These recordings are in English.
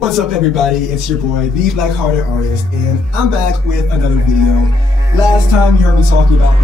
What's up, everybody? It's your boy, the Black Hearted Artist, and I'm back with another video. Last time you heard me talking about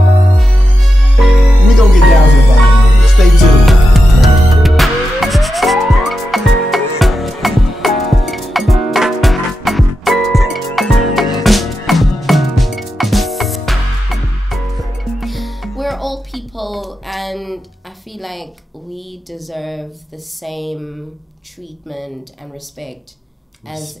treatment and respect as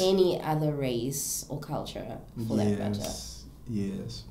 any other race or culture, for that matter. Yes. Yes.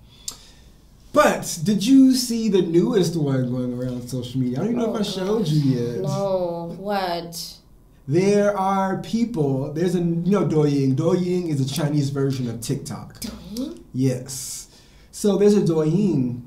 But did you see the newest one going around social media? I don't even know if I showed you yet. No, what? There are people. There's a you know Douyin. Douyin is a Chinese version of TikTok. Douyin. Yes. So there's a Douyin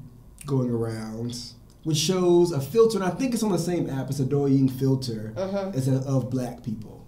going around which shows a filter, and I think it's on the same app. It's a Douyin filter Uh-huh. as a, of black people.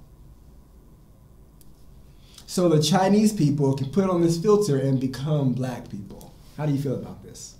So the Chinese people can put on this filter and become black people. How do you feel about this?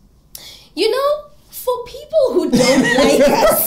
You know, for people who don't like us,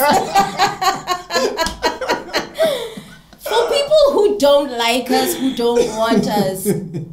for people who don't like us, who don't want us,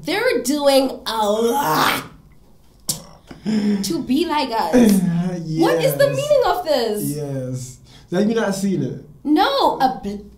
they're doing a lot to be like us. What is the meaning of this? Yes. Have you not seen it? No, a bl-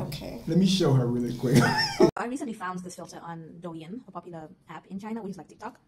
Okay. Let me show her really quick. I recently found this filter on Douyin, a popular app in China, which is like TikTok.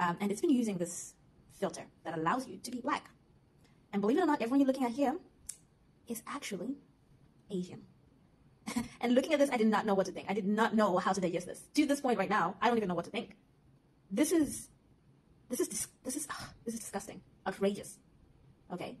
Um, and it's been using this filter that allows you to be black. And believe it or not, everyone you're looking at here is actually Asian. and looking at this, I did not know what to think. I did not know how to digest this. To this point right now, I don't even know what to think. This is, this is, dis- this is, ugh, this is disgusting, outrageous. Okay?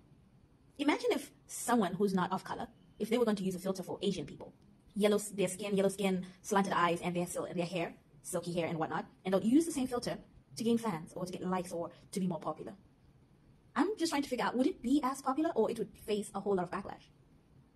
Imagine if someone who's not of color, if they were going to use a filter for Asian people, yellow, their skin, yellow skin, slanted eyes, and their, their hair, silky hair and whatnot, and they'll use the same filter to gain fans or to get likes or to be more popular. I'm just trying to figure out, would it be as popular or it would face a whole lot of backlash?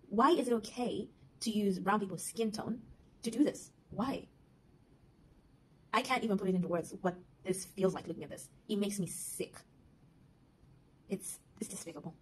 Why is it okay to use brown people's skin tone to do this? Why? I can't even put it into words what this feels like looking at this. It makes me sick. It's it's despicable.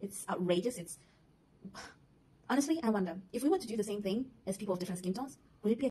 It's outrageous. It's honestly, I wonder if we were to do the same thing as people of different skin tones, would it be? A-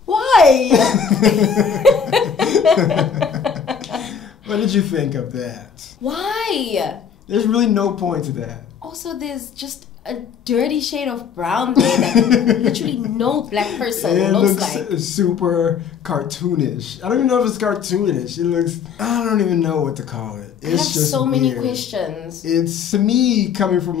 Why? what did you think of that? Why? There's really no point to that. Also, there's just a dirty shade of brown there that literally no black person It looks, looks like. super cartoonish. I don't even know if it's cartoonish. It looks. I don't even know what to call it. It's I have just so many weird. questions. It's to me coming from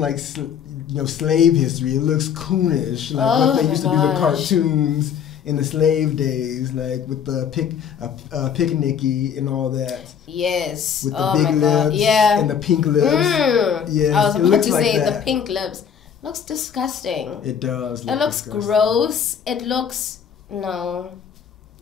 like you know slave history. It looks coonish, like Oh what they my used to do in cartoons in the slave days, like with the pic, uh, uh, pickaninny and all that, Yes. with the oh big lips. Yeah. and the pink lips. Mm. Yes, I was about to like say the pink lips. Looks disgusting. It does. It looks disgusting. gross. It looks no.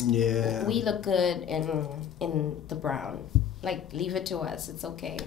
Yeah. We look good in in the brown. Like leave it to us. It's okay.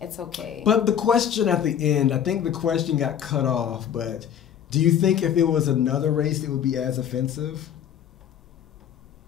It's okay. But the question at the end, I think the question got cut off. But do you think if it was another race, it would be as offensive?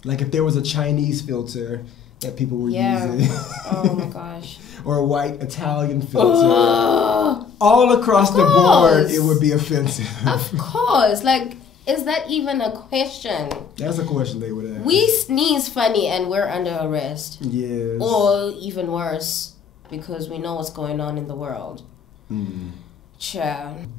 Like if there was a Chinese filter that people were Yeah. using, oh my gosh. or a white Italian filter, Ugh. all across the board, it would be offensive. Of course. Like, is that even a question? That's a question they would ask. We sneeze funny and we're under arrest. yes. Or even worse, because we know what's going on in the world. Mm.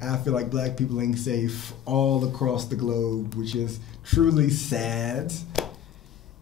I feel like black people ain't safe all across the globe, which is truly sad.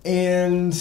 And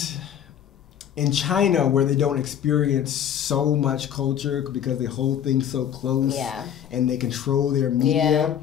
in China, where they don't experience so much culture because they hold things so close Yeah. and they control their media,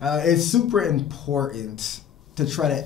uh, it's super important to try to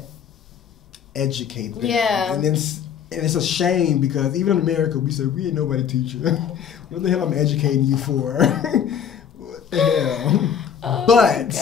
educate them. Yeah. And it's, and it's a shame because even in America, we say, we ain't nobody teacher. what the hell am I educating you for? what the hell? Oh but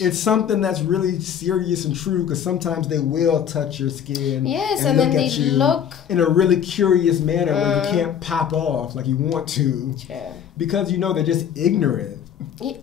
it's something that's really serious and true because sometimes they will touch your skin. Yes, and then look they at you look- in a really curious manner where Uh. you can't pop off like you want to Cha. because you know they're just ignorant.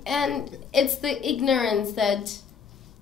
And it's the ignorance that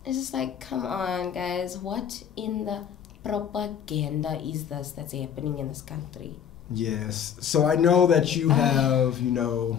it's just like, come on, guys. What in the propaganda is this that's happening in this country? Yes. So I know that you have, you know,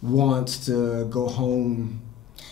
wants to go home.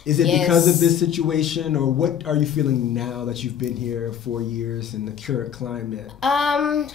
Is it because of this situation, or what are you feeling now that you've been here four years in the current climate? Um,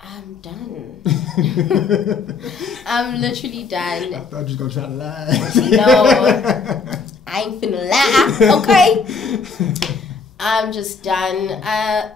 I'm done. I'm literally done. I thought you was gonna try to lie. No, I ain't finna lie. Okay, I'm just done. Uh,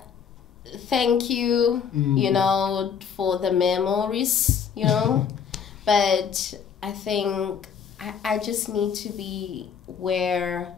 thank you, you Mm. know, for the memories, you know, but I think I, I just need to be where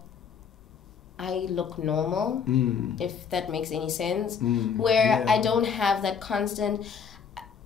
I look normal, Mm, if that makes any sense mm, where yeah. I don't have that constant.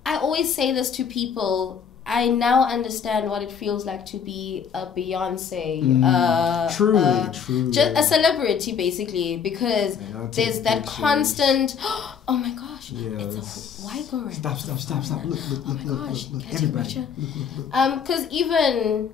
I always say this to people. I now understand what it feels like to be a Beyonce, Mm, uh, truly, uh, truly. just a celebrity, basically, because And I'll take there's that pictures. constant. Oh my gosh, Yeah, it's a white girl. Stop! Stop! Stop! Stop! Look! Look! Oh Look! my look! gosh, Look! Look! Everybody! Look! Look! Look! Um, because even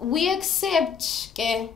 we accept okay,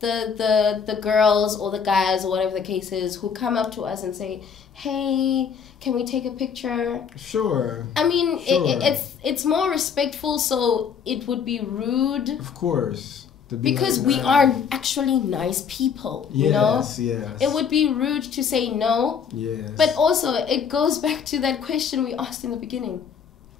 the the the girls or the guys or whatever the case is who come up to us and say, "Hey, can we take a picture?" Sure. I mean, Sure. it, it's it's more respectful, so it would be rude Of course. Be because like we are actually nice people. You know, Yes. Yes. it would be rude to say no. Yes. But also, it goes back to that question we asked in the beginning.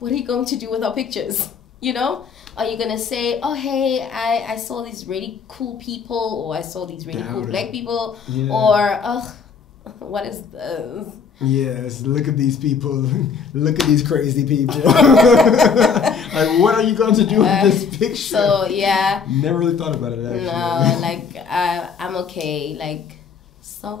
What are you going to do with our pictures? You know? Are you going to say, oh, hey, I, I saw these really cool people, or I saw these really cool it. black people, Yeah. or, ugh, what is this? Yes, look at these people. look at these crazy people. like, what are you going to do with Uh, this picture? So, yeah. Never really thought about it actually. No, like, uh, I'm okay. Like, South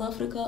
Africa.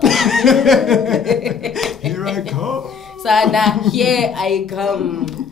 Here I come. so, now, here I come.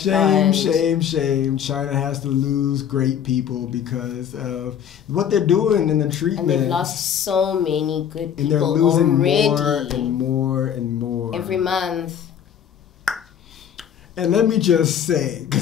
Shame, shame, shame. China has to lose great people because of what they're doing in the treatment. And they've lost so many good people. And they're losing already. more and more and more. Every month. And let me just say,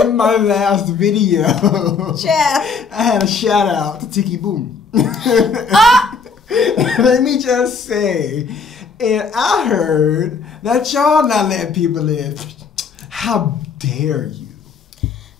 in my last video, I had a shout out to Tiki Boom. Ah! Let me just say, and I heard that y'all not letting people in. How dare you?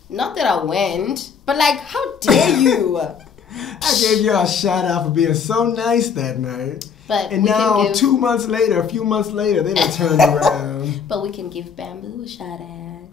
Not that I went, but like, how dare you? I gave y'all a shout out for being so nice that night. But And now, give, two months later, a few months later, they done turned around. but we can give bamboo a shout out.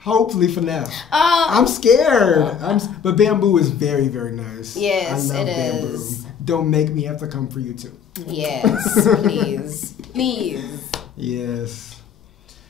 Hopefully for now. Uh, I'm scared. I'm, but bamboo is very, very nice. Yes, I love it bamboo. is. Don't make me have to come for you too. yes, please, please. Yes.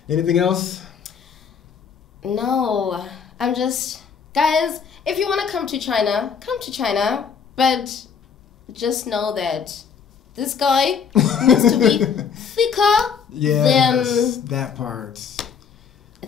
Anything else? No, I'm just guys. If you want to come to China, come to China, but just know that this guy needs to be thicker Yes, that part.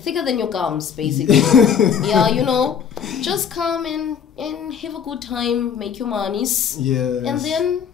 Thicker than your gums, basically. yeah, you know, just come and and have a good time, make your monies, Yes. and then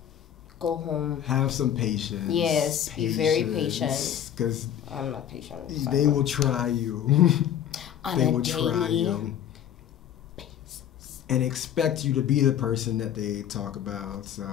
go home. have some patience. Yes, be very patient. Because I'm not patient. they will try you. they will try you. And expect you to be the person that they talk about. So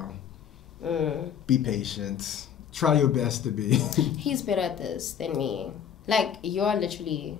Mm. be patient. Try your best to be. He's better at this than me. Like you're literally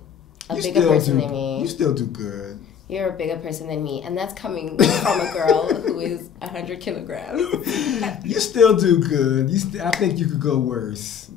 a you bigger person do, than me. You still do good. You're a bigger person than me, and that's coming from a girl who is hundred kilograms. You still do good. You st- I think you could go worse.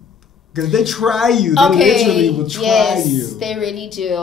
Because they try you. They okay. literally will try yes, you. they really do,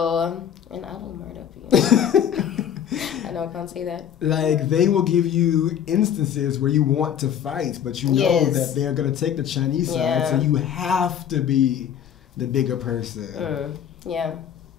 and I will murder people. I know I can't say that. like they will give you instances where you want to fight, but you know Yes. that they're gonna take the Chinese side, so you have to be the bigger person. Mm. Yeah,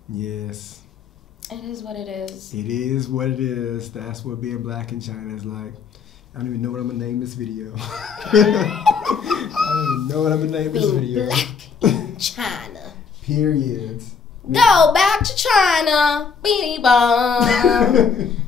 Yes, it is what it is. it is what it is. That's what being black in China is like. I don't even know what I'm gonna name this video. I don't even know what I'm gonna name this video. black in China. Period. Go back to China, beanie bum.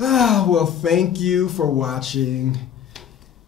Ah, well, thank you for watching.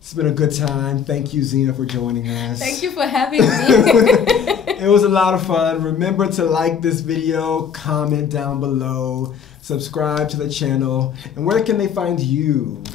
It's been a good time. Thank you, Zena, for joining us. Thank you for having me. It was a lot of fun. Remember to like this video, comment down below, subscribe to the channel, and where can they find you?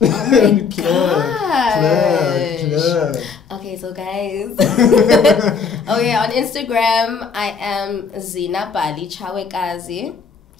Oh plug, plug, plug. Okay, so guys. okay, on Instagram, I am Zena Bali Tshawekazi.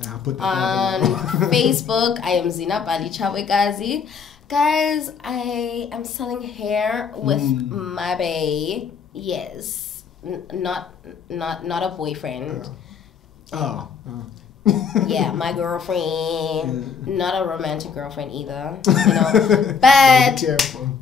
I'll put that On. Facebook, I am Zena Bali Tshawekazi. Guys, I am selling hair with Mm. my bae. Yes. N- not not not a boyfriend. Oh. oh. yeah, my girlfriend. Mm. Not a romantic girlfriend either. You know. But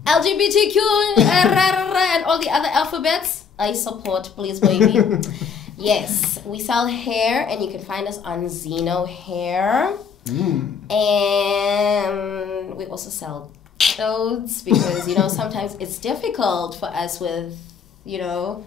LGBTQ and all the other alphabets, I support, please, baby. yes, we sell hair, and you can find us on Zeno Hair. Mm. And we also sell clothes because, you know, sometimes it's difficult for us with, you know,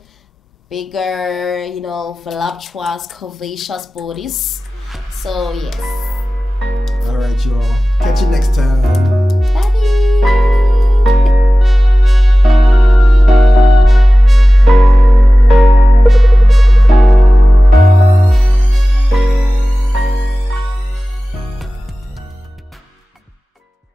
bigger, you know, voluptuous, curvaceous bodies. So, yes. All right, y'all. Catch you next time. Bye.